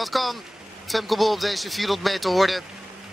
Wat kan Femke Bol op deze 400 meter worden?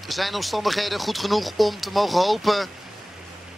Zijn omstandigheden goed genoeg om te mogen hopen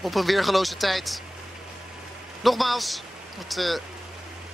op een weergeloze tijd? Nogmaals, het uh,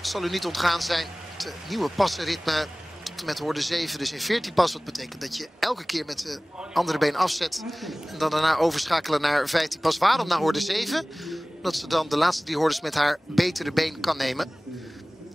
zal u niet ontgaan zijn. Het uh, nieuwe passenritme tot en met hoorde 7. Dus in 14 pas. Wat betekent dat je elke keer met de andere been afzet. En dan daarna overschakelen naar 15 pas. Waarom naar hoorde 7? Omdat ze dan de laatste drie hordes met haar betere been kan nemen.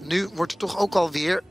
Nu wordt er toch ook alweer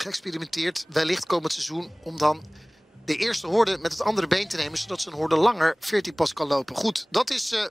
geëxperimenteerd. Wellicht komend seizoen om dan de eerste horde met het andere been te nemen. Zodat ze een horde langer 14 pas kan lopen. Goed, dat is uh,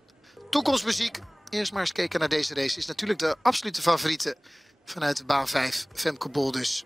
toekomstmuziek. Eerst maar eens kijken naar deze race. Is natuurlijk de absolute favoriete vanuit de baan 5. Femke Bol dus.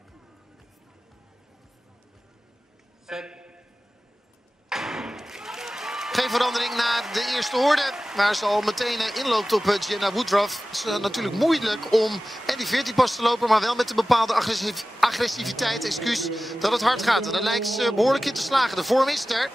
Verandering na de eerste horde. Waar ze al meteen inloopt op Jenna Woodruff. Het is uh, natuurlijk moeilijk om en die 14 pas te lopen. Maar wel met een bepaalde agressiv agressiviteit. Excuus dat het hard gaat. En dan lijkt ze behoorlijk in te slagen. De vorm is er.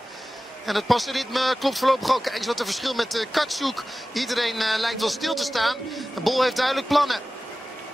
En het passenritme klopt voorlopig ook. Kijk eens wat een verschil met Katsuk. Iedereen lijkt wel stil te staan. De Bol heeft duidelijk plannen.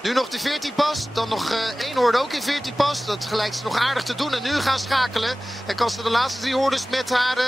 Nu nog de 14 pas. Dan nog één hoorde ook in 14 pas. Dat gelijkt ze nog aardig te doen. En nu gaan schakelen. En kan ze de laatste drie hoordes met haar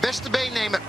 beste been nemen.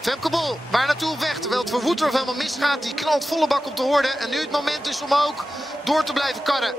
Femke Bol, waar naartoe weg? Terwijl het voor Woodruff helemaal misgaat. Die knalt volle bak op de hoorde. En nu het moment is om ook door te blijven karren.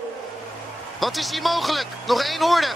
Wat is hier mogelijk? Nog één hoorde.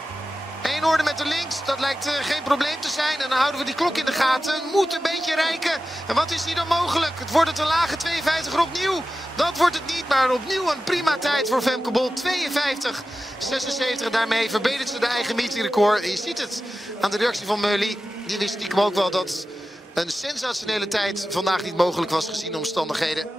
Eén hoorde met de links, dat lijkt uh, geen probleem te zijn. En dan houden we die klok in de gaten. Moet een beetje rijken. En wat is hier dan mogelijk? Het wordt het een lage 52 opnieuw. Dat wordt het niet, maar opnieuw een prima tijd voor Femke Bol. 52, 76. Daarmee verbetert ze de eigen meetingrecord. Je ziet het aan de reactie van Meuli. Die wist ook wel dat een sensationele tijd vandaag niet mogelijk was gezien de omstandigheden.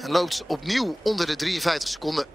En loopt opnieuw onder de 53 seconden.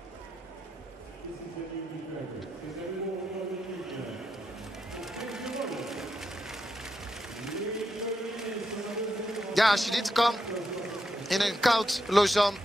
Ja, als je dit kan in een koud Lausanne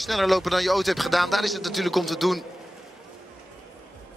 sneller lopen dan je ooit hebt gedaan, daar is het natuurlijk om te doen.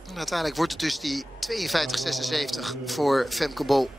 En uiteindelijk wordt het dus die 52-76 voor Femke Bol.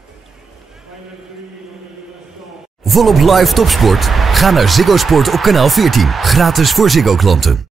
Volop live topsport? Ga naar Ziggo Sport op kanaal 14. Gratis voor Ziggo klanten.